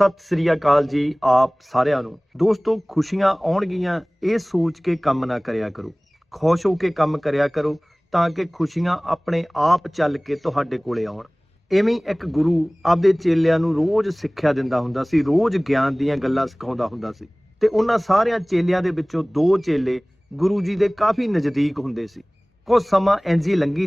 ਸਤਿ ਸ੍ਰੀ ਅਕਾਲ ਜੀ ਆਪ ਸਾਰਿਆਂ ਨੂੰ। ਦੋਸਤੋ, ਖੁਸ਼ੀਆਂ ਆਉਣਗੀਆਂ, ਇਹ ਸੋਚ ਕੇ ਕੰਮ ਨਾ ਕਰਿਆ ਕਰੋ। ਖੁਸ਼ ਹੋ ਕੇ ਕੰਮ ਕਰਿਆ ਕਰੋ ਤਾਂ ਕਿ ਖੁਸ਼ੀਆਂ ਆਪਣੇ ਆਪ ਚੱਲ ਕੇ ਤੁਹਾਡੇ ਕੋਲੇ ਆਉਣ। ਐਵੇਂ ਇੱਕ ਗੁਰੂ ਆਪਦੇ ਚੇਲਿਆਂ ਨੂੰ ਰੋਜ਼ ਸਿੱਖਿਆ ਦਿੰਦਾ ਹੁੰਦਾ ਸੀ, ਰੋਜ਼ ਗਿਆਨ ਦੀਆਂ ਗੱਲਾਂ ਸਿਖਾਉਂਦਾ ਹੁੰਦਾ ਸੀ। ਤੇ ਉਹਨਾਂ ਸਾਰਿਆਂ ਚੇਲਿਆਂ ਦੇ ਵਿੱਚੋਂ ਦੋ ਚੇਲੇ ਗੁਰੂ ਜੀ ਦੇ ਕਾਫੀ ਨਜ਼ਦੀਕ ਹੁੰਦੇ ਸੀ। ਕੁਝ ਸਮਾਂ ਇੰਝ ਹੀ ਲੰਘੀ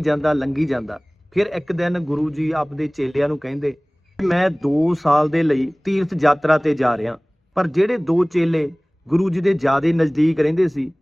ਜਾਂਦਾ ਲੰਘੀ ਜਾਂਦਾ। ਫਿਰ ਇੱਕ ਦਿਨ ਗੁਰੂ ਜੀ ਆਪਦੇ ਚੇਲਿਆਂ ਨੂੰ ਕਹਿੰਦੇ ਮੈਂ 2 ਸਾਲ ਦੇ ਲਈ ਤੀਰਥ ਯਾਤਰਾ ਤੇ ਜਾ ਰਿਹਾ। ਪਰ ਜਿਹੜੇ ਦੋ ਚੇਲੇ ਗੁਰੂ ਜੀ ਦੇ ਜਿਆਦੇ ਨਜ਼ਦੀਕ ਰਹਿੰਦੇ ਸੀ,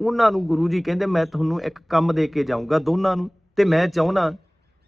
ਉਹਨਾਂ ਨੂੰ ਗੁਰੂ ਜੀ ਕਹਿੰਦੇ, ਮੈਂ ਤੁਹਾਨੂੰ ਇੱਕ ਕੰਮ ਦੇ ਕੇ ਜਾਊਂਗਾ ਦੋਨਾਂ ਨੂੰ। ਤੇ ਮੈਂ ਚਾਹੁੰਦਾ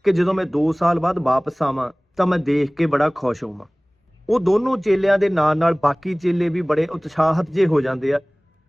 ਕਿ ਜਦੋਂ ਮੈਂ 2 ਸਾਲ ਬਾਅਦ ਵਾਪਸ ਆਵਾਂ, ਤਾਂ ਮੈਂ ਦੇਖ ਕੇ ਬੜਾ ਖੁਸ਼ ਹੋਵਾਂ। ਉਹ ਦੋਨੋਂ ਚੇਲਿਆਂ ਦੇ ਨਾਲ ਨਾਲ ਬਾਕੀ ਚੇਲੇ ਵੀ ਬੜੇ ਉਤਸ਼ਾਹਤ ਜੇ ਹੋ ਜਾਂਦੇ ਆ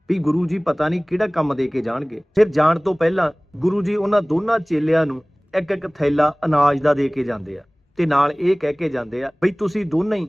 ਵੀ ਗੁਰੂ ਜੀ ਪਤਾ ਨਹੀਂ ਕਿਹੜਾ ਕੰਮ ਦੇ ਕੇ ਜਾਣਗੇ। ਫਿਰ ਜਾਣ ਤੋਂ ਪਹਿਲਾਂ ਗੁਰੂ ਜੀ ਉਹਨਾਂ ਦੋਨਾਂ ਚੇਲਿਆਂ ਨੂੰ ਇੱਕ ਇੱਕ ਥੈਲਾ ਅਨਾਜ ਦਾ ਦੇ ਕੇ ਜਾਂਦੇ ਆ। ਤੇ ਨਾਲ ਇਹ ਕਹਿ ਕੇ ਜਾਂਦੇ ਆ, ਬਈ ਤੁਸੀਂ ਦੋਨੇ ਹੀ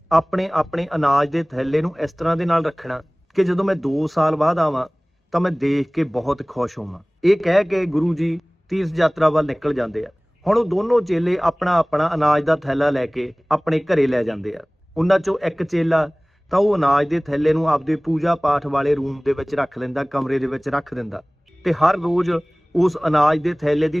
ਆਪਣੇ ਆਪਣੇ ਅਨਾਜ ਦੇ ਥੈਲੇ ਨੂੰ ਇਸ ਤਰ੍ਹਾਂ ਦੇ ਨਾਲ ਰੱਖਣਾ ਕਿ ਜਦੋਂ ਮੈਂ 2 ਸਾਲ ਬਾਅਦ ਆਵਾਂ ਤਾਂ ਮੈਂ ਦੇਖ ਕੇ ਬਹੁਤ ਖੁਸ਼ ਹੋਵਾਂ। ਇਹ ਕਹਿ ਕੇ ਗੁਰੂ ਜੀ ਤੀਰਥ ਯਾਤਰਾ ਵੱਲ ਨਿਕਲ ਜਾਂਦੇ ਆ। ਹੁਣ ਉਹ ਦੋਨੋਂ ਚੇਲੇ ਆਪਣਾ ਆਪਣਾ ਅਨਾਜ ਦਾ ਥੈਲਾ ਲੈ ਕੇ ਆਪਣੇ ਘਰੇ ਲੈ ਜਾਂਦੇ ਆ। ਉਹਨਾਂ ਚੋਂ ਇੱਕ ਚੇਲਾ ਤਾਂ ਉਹ ਅਨਾਜ ਦੇ ਥੈਲੇ ਨੂੰ ਆਪਦੇ ਪੂਜਾ ਪਾਠ ਵਾਲੇ ਰੂਮ ਦੇ ਵਿੱਚ ਰੱਖ ਲੈਂਦਾ, ਕਮਰੇ ਦੇ ਵਿੱਚ ਰੱਖ ਦਿੰਦਾ ਤੇ ਹਰ ਰੋਜ਼ ਉਸ ਅਨਾਜ ਦੇ ਥੈਲੇ ਦੀ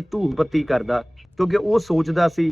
ਧੂਪ ਬੱਤੀ ਕਰਦਾ ਕਿਉਂਕਿ ਉਹ ਸੋਚਦਾ ਸੀ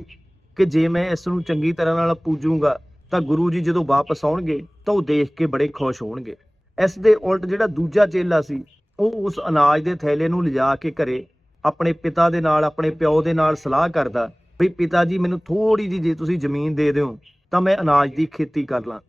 ਕਿ ਜੇ ਮੈਂ ਇਸ ਨੂੰ ਚੰਗੀ ਤਰ੍ਹਾਂ ਨਾਲ ਪੂਜੂਗਾ, ਤਾਂ ਗੁਰੂ ਜੀ ਜਦੋਂ ਵਾਪਸ ਆਉਣਗੇ, ਤਾਂ ਉਹ ਦੇਖ ਕੇ ਬੜੇ ਖੁਸ਼ ਹੋਣਗੇ। ਇਸ ਦੇ ਉਲਟ ਜਿਹੜਾ ਦੂਜਾ ਚੇਲਾ ਸੀ, ਉਹ ਉਸ ਅਨਾਜ ਦੇ ਥੈਲੇ ਨੂੰ ਲਿਜਾ ਕੇ ਘਰੇ ਆਪਣੇ ਪਿਤਾ ਦੇ ਨਾਲ, ਆਪਣੇ ਪਿਓ ਦੇ ਨਾਲ ਸਲਾਹ ਕਰਦਾ ਵੀ ਪਿਤਾ ਜੀ, ਮੈਨੂੰ ਥੋੜੀ ਜਿਹੀ ਜੇ ਤੁਸੀਂ ਜ਼ਮੀਨ ਦੇ ਦਿਓ, ਤਾਂ ਮੈਂ ਅਨਾਜ ਦੀ ਖੇਤੀ ਕਰ ਲਾਂ।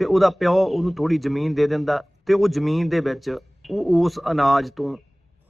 ਤੇ ਉਹਦਾ ਪਿਓ ਉਹਨੂੰ ਥੋੜੀ ਜ਼ਮੀਨ ਦੇ ਦਿੰਦਾ ਤੇ ਉਹ ਜ਼ਮੀਨ ਦੇ ਵਿੱਚ ਉਹ ਉਸ ਅਨਾਜ ਤੋਂ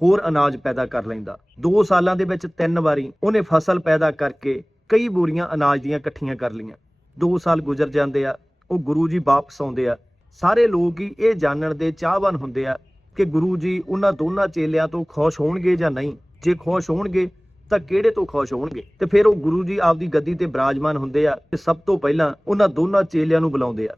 ਹੋਰ ਅਨਾਜ ਪੈਦਾ ਕਰ ਲੈਂਦਾ। 2 ਸਾਲਾਂ ਦੇ ਵਿੱਚ ਤਿੰਨ ਵਾਰੀ ਉਹਨੇ ਫਸਲ ਪੈਦਾ ਕਰਕੇ ਕਈ ਬੋਰੀਆਂ ਅਨਾਜ ਦੀਆਂ ਇਕੱਠੀਆਂ ਕਰ ਲਈਆਂ। 2 ਸਾਲ ਗੁਜ਼ਰ ਜਾਂਦੇ ਆ, ਉਹ ਗੁਰੂ ਜੀ ਵਾਪਸ ਆਉਂਦੇ ਆ। ਸਾਰੇ ਲੋਕ ਹੀ ਇਹ ਜਾਣਨ ਦੇ ਚਾਹਵਾਨ ਹੁੰਦੇ ਆ ਕਿ ਗੁਰੂ ਜੀ ਉਹਨਾਂ ਦੋਨਾਂ ਚੇਲਿਆਂ ਤੋਂ ਖੁਸ਼ ਹੋਣਗੇ ਜਾਂ ਨਹੀਂ। ਜੇ ਖੁਸ਼ ਹੋਣਗੇ, ਤਾਂ ਕਿਹੜੇ ਤੋਂ ਖੁਸ਼ ਹੋਣਗੇ? ਤੇ ਫਿਰ ਉਹ ਗੁਰੂ ਜੀ ਆਪਦੀ ਗੱਦੀ ਤੇ ਬਿਰਾਜਮਾਨ ਹੁੰਦੇ ਆ ਤੇ ਸਭ ਤੋਂ ਪਹਿਲਾਂ ਉਹਨਾਂ ਦੋਨਾਂ ਚੇਲਿਆਂ ਨੂੰ ਬੁਲਾਉਂਦੇ ਆ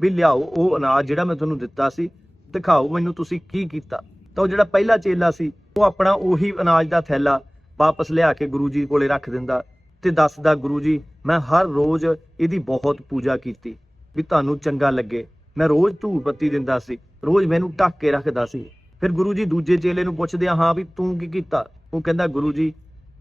ਵੀ ਲਿਆਓ ਉਹ ਅਨਾਜ ਜਿਹੜਾ ਮੈਂ ਤੁਹਾਨੂੰ ਦਿੱਤਾ ਸੀ, ਦਿਖਾਓ ਮੈਨੂੰ ਤੁਸੀਂ ਕੀ ਕੀਤਾ। ਤਾਂ ਉਹ ਜਿਹੜਾ ਪਹਿਲਾ ਚੇਲਾ ਸੀ, ਉਹ ਆਪਣਾ ਉਹੀ ਅਨਾਜ ਦਾ ਥੈਲਾ ਵਾਪਸ ਲਿਆ ਕੇ ਗੁਰੂ ਜੀ ਕੋਲੇ ਰੱਖ ਦਿੰਦਾ। ਤੇ ਦੱਸਦਾ ਗੁਰੂ ਜੀ, ਮੈਂ ਹਰ ਰੋਜ਼ ਇਹਦੀ ਬਹੁਤ ਪੂਜਾ ਕੀਤੀ, ਵੀ ਤੁਹਾਨੂੰ ਚੰਗਾ ਲੱਗੇ। ਮੈਂ ਰੋਜ਼ ਧੂਪ ਬੱਤੀ ਦਿੰਦਾ ਸੀ, ਰੋਜ਼ ਮੈਨੂੰ ਢੱਕ ਕੇ ਰੱਖਦਾ ਸੀ। ਫਿਰ ਗੁਰੂ ਜੀ ਦੂਜੇ ਚੇਲੇ ਨੂੰ ਪੁੱਛਦੇ ਆ, ਹਾਂ ਵੀ ਤੂੰ ਕੀ ਕੀਤਾ? ਉਹ ਕਹਿੰਦਾ, ਗੁਰੂ ਜੀ,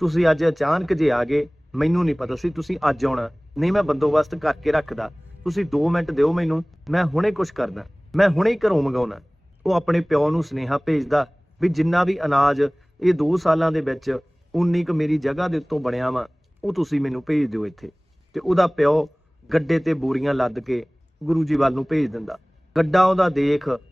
ਤੁਸੀਂ ਅੱਜ ਅਚਾਨਕ ਜੇ ਆ ਗਏ, ਮੈਨੂੰ ਨਹੀਂ ਪਤਾ ਸੀ ਤੁਸੀਂ ਅੱਜ ਆਉਣਾ। ਨਹੀਂ, ਮੈਂ ਬੰਦੋਬਸਤ ਕਰਕੇ ਰੱਖਦਾ। ਤੁਸੀਂ 2 ਮਿੰਟ ਦਿਓ ਮੈਨੂੰ, ਮੈਂ ਹੁਣੇ ਕੁਝ ਕਰਦਾ। ਮੈਂ ਹੁਣੇ ਘਰੋਂ ਮੰਗਾਉਣਾ। ਉਹ ਆਪਣੇ ਪਿਓ ਨੂੰ ਸੁਨੇਹਾ ਭੇਜਦਾ ਵੀ ਜਿੰਨਾ ਵੀ ਅਨਾਜ ਇਹ 2 ਸਾਲਾਂ ਦੇ ਵਿੱਚ ਉਨੀ ਕੁ ਮੇਰੀ ਜਗ੍ਹਾ ਦੇ ਉੱਤੋਂ ਬਣਿਆ ਵਾ। ਉਹ ਤੁਸੀਂ ਮੈਨੂੰ ਭੇਜ ਦਿਓ ਇੱਥੇ। ਤੇ ਉਹਦਾ ਪਿਓ ਗੱਡੇ ਤੇ ਬੋਰੀਆਂ ਲੱਦ ਕੇ ਗੁਰੂ ਜੀ ਵੱਲ ਨੂੰ ਭੇਜ ਦਿੰਦਾ। ਗੱਡਾ ਉਹਦਾ ਦੇਖ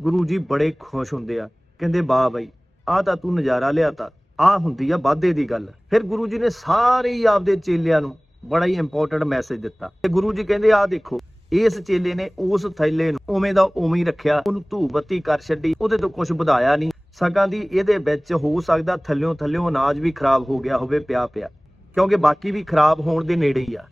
ਗੁਰੂ ਜੀ ਬੜੇ ਖੁਸ਼ ਹੁੰਦੇ ਆ। ਕਹਿੰਦੇ, ਵਾਹ ਬਾਈ, ਆਹ ਤਾਂ ਤੂੰ ਨਜ਼ਾਰਾ ਲਿਆਤਾ। ਆਹ ਹੁੰਦੀ ਆ ਵਾਧੇ ਦੀ ਗੱਲ। ਫਿਰ ਗੁਰੂ ਜੀ ਨੇ ਸਾਰੇ ਹੀ ਆਪਦੇ ਚੇਲਿਆਂ ਨੂੰ ਬੜਾ ਹੀ ਇੰਪੋਰਟੈਂਟ ਮੈਸੇਜ ਦਿੱਤਾ। ਤੇ ਗੁਰੂ ਜੀ ਕਹਿੰਦੇ, ਆਹ ਦੇਖੋ, ਇਸ ਚੇਲੇ ਨੇ ਉਸ ਥੈਲੇ ਨੂੰ ਉਵੇਂ ਦਾ ਉਵੇਂ ਹੀ ਰੱਖਿਆ। ਉਹਨੂੰ ਧੂਪ ਬੱਤੀ ਕਰ ਛੱਡੀ, ਉਹਦੇ ਤੋਂ ਕੁਝ ਵਧਾਇਆ ਨਹੀਂ। ਸਗਾਂ ਦੀ ਇਹਦੇ ਵਿੱਚ ਹੋ ਸਕਦਾ ਥੱਲਿਓਂ ਥੱਲਿਓਂ ਅਨਾਜ ਵੀ ਖਰਾਬ ਹੋ ਗਿਆ ਹੋਵੇ ਪਿਆ ਪਿਆ ਕਿਉਂਕਿ ਬਾਕੀ ਵੀ ਖਰਾਬ ਹੋਣ ਦੇ ਨੇੜੇ ਹੀ ਆ।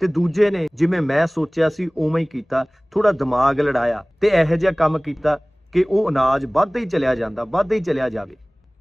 ਤੇ ਦੂਜੇ ਨੇ ਜਿਵੇਂ ਮੈਂ ਸੋਚਿਆ ਸੀ, ਉਵੇਂ ਹੀ ਕੀਤਾ। ਥੋੜਾ ਦਿਮਾਗ ਲੜਾਇਆ ਤੇ ਇਹੋ ਜਿਹਾ ਕੰਮ ਕੀਤਾ ਕਿ ਉਹ ਅਨਾਜ ਵੱਧਦਾ ਹੀ ਚਲਿਆ ਜਾਂਦਾ, ਵੱਧਦਾ ਹੀ ਚਲਿਆ ਜਾਵੇ।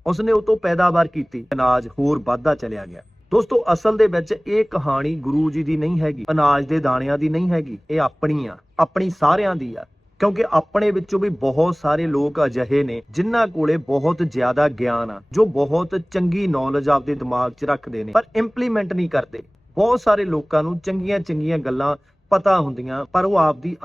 ਉਸਨੇ ਉਹ ਤੋਂ ਪੈਦਾਵਾਰ ਕੀਤੀ, ਅਨਾਜ ਹੋਰ ਵੱਧਦਾ ਚਲਿਆ ਗਿਆ। ਦੋਸਤੋ, ਅਸਲ ਦੇ ਵਿੱਚ ਇਹ ਕਹਾਣੀ ਗੁਰੂ ਜੀ ਦੀ ਨਹੀਂ ਹੈਗੀ, ਅਨਾਜ ਦੇ ਦਾਣਿਆਂ ਦੀ ਨਹੀਂ ਹੈਗੀ, ਇਹ ਆਪਣੀ ਆ, ਆਪਣੀ ਸਾਰਿਆਂ ਦੀ ਆ। ਕਿਉਂਕਿ ਆਪਣੇ ਵਿੱਚੋਂ ਵੀ ਬਹੁਤ ਸਾਰੇ ਲੋਕ ਅਜਿਹੇ ਨੇ, ਜਿਨ੍ਹਾਂ ਕੋਲੇ ਬਹੁਤ ਜ਼ਿਆਦਾ ਗਿਆਨ ਆ, ਜੋ ਬਹੁਤ ਚੰਗੀ ਨੌਲੇਜ ਆਪਦੇ ਦਿਮਾਗ 'ਚ ਰੱਖਦੇ ਨੇ, ਪਰ ਇੰਪਲੀਮੈਂਟ ਨਹੀਂ ਕਰਦੇ। ਬਹੁਤ ਸਾਰੇ ਲੋਕਾਂ ਨੂੰ ਚੰਗੀਆਂ ਚੰਗੀਆਂ ਗੱਲਾਂ ਪਤਾ ਹੁੰਦੀਆਂ, ਪਰ ਉਹ ਆਪਦੀ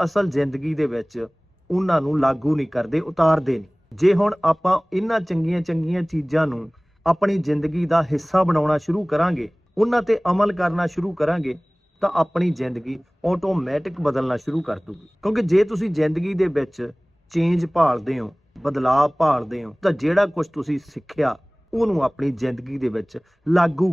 ਅਸਲ ਜ਼ਿੰਦਗੀ ਦੇ ਵਿੱਚ ਉਹਨਾਂ ਨੂੰ ਲਾਗੂ ਨਹੀਂ ਕਰਦੇ, ਉਤਾਰਦੇ ਨਹੀਂ। ਜੇ ਹੁਣ ਆਪਾਂ ਇਹਨਾਂ ਚੰਗੀਆਂ ਚੰਗੀਆਂ ਚੀਜ਼ਾਂ ਨੂੰ ਆਪਣੀ ਜ਼ਿੰਦਗੀ ਦਾ ਹਿੱਸਾ ਬਣਾਉਣਾ ਸ਼ੁਰੂ ਕਰਾਂਗੇ ਉਹਨਾਂ ਤੇ ਅਮਲ ਕਰਨਾ ਸ਼ੁਰੂ ਕਰਾਂਗੇ ਤਾਂ ਆਪਣੀ ਜ਼ਿੰਦਗੀ ਆਟੋਮੈਟਿਕ ਬਦਲਣਾ ਸ਼ੁਰੂ ਕਰ ਦੂਗੀ ਕਿਉਂਕਿ ਜੇ ਤੁਸੀਂ ਜ਼ਿੰਦਗੀ ਦੇ ਵਿੱਚ ਚੇਂਜ ਭਾਲਦੇ ਹੋ ਬਦਲਾਅ ਭਾਲਦੇ ਹੋ, ਤਾਂ ਜਿਹੜਾ ਕੁਝ ਤੁਸੀਂ ਸਿੱਖਿਆ, ਉਹਨੂੰ ਆਪਣੀ ਜ਼ਿੰਦਗੀ ਦੇ ਵਿੱਚ ਲਾਗੂ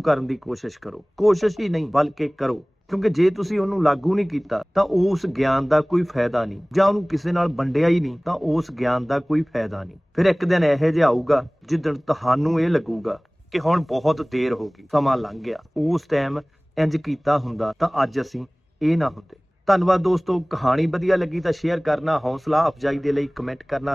ਕਰਨ ਦੀ ਕੋਸ਼ਿਸ਼ ਕਰੋ। ਕੋਸ਼ਿਸ਼ ਹੀ ਨਹੀਂ, ਬਲਕਿ ਕਰੋ। ਕਿਉਂਕਿ ਜੇ ਤੁਸੀਂ ਉਹਨੂੰ ਲਾਗੂ ਨਹੀਂ ਕੀਤਾ, ਤਾਂ ਉਸ ਗਿਆਨ ਦਾ ਕੋਈ ਫਾਇਦਾ ਨਹੀਂ। ਜਾਂ ਉਹਨੂੰ ਕਿਸੇ ਨਾਲ ਵੰਡਿਆ ਹੀ ਨਹੀਂ, ਤਾਂ ਉਸ ਗਿਆਨ ਦਾ ਕੋਈ ਫਾਇਦਾ ਨਹੀਂ। ਫਿਰ ਇੱਕ ਦਿਨ ਇਹੋ ਜਿਹਾ ਆਊਗਾ ਜਿੱਦਣ ਤੁਹਾਨੂੰ ਇਹ ਲੱਗੂਗਾ ਕਿ ਹੁਣ ਬਹੁਤ ਦੇਰ ਹੋ ਗਈ, ਸਮਾਂ ਲੰਘ ਗਿਆ। ਉਸ ਟਾਈਮ ਇੰਜ ਕੀਤਾ ਹੁੰਦਾ ਤਾਂ ਅੱਜ ਅਸੀਂ ਇਹ ਨਾ ਹੁੰਦੇ। ਧੰਨਵਾਦ ਦੋਸਤੋ, ਕਹਾਣੀ ਵਧੀਆ ਲੱਗੀ ਤਾਂ ਸ਼ੇਅਰ ਕਰਨਾ, ਹੌਸਲਾ ਅਫਜਾਈ ਦੇ ਲਈ ਕਮੈਂਟ ਕਰਨਾ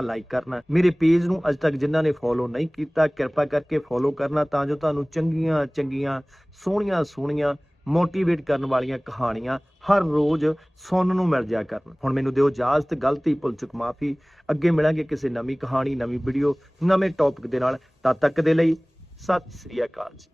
ਲਾਈਕ ਕਰਨਾ। ਮੇਰੇ ਪੇਜ ਨੂੰ ਅਜੇ ਤੱਕ ਜਿਨ੍ਹਾਂ ਨੇ ਫੋਲੋ ਨਹੀਂ ਕੀਤਾ, ਕਿਰਪਾ ਕਰਕੇ ਫੋਲੋ ਕਰਨਾ ਤਾਂ ਜੋ ਤੁਹਾਨੂੰ ਚੰਗੀਆਂ ਚੰਗੀਆਂ, ਸੋਹਣੀਆਂ ਸੋਹਣੀਆਂ ਮੋਟੀਵੇਟ ਕਰਨ ਵਾਲੀਆਂ ਕਹਾਣੀਆਂ ਹਰ ਰੋਜ਼ ਸੁਣਨ ਨੂੰ ਮਿਲ ਜਾ ਕਰਨ। ਹੁਣ ਮੈਨੂੰ ਦਿਓ ਇਜਾਜ਼ਤ, ਗਲਤੀ ਭੁੱਲ ਚੁੱਕ ਮਾਫੀ। ਅੱਗੇ ਮਿਲਾਂਗੇ ਕਿਸੇ ਨਵੀਂ ਕਹਾਣੀ, ਨਵੀਂ ਵੀਡੀਓ ਨਵੇਂ ਟੌਪਿਕ ਦੇ ਨਾਲ। ਤਦ ਤੱਕ ਦੇ ਲਈ ਸਤਿ ਸ੍ਰੀ ਅਕਾਲ ਜੀ।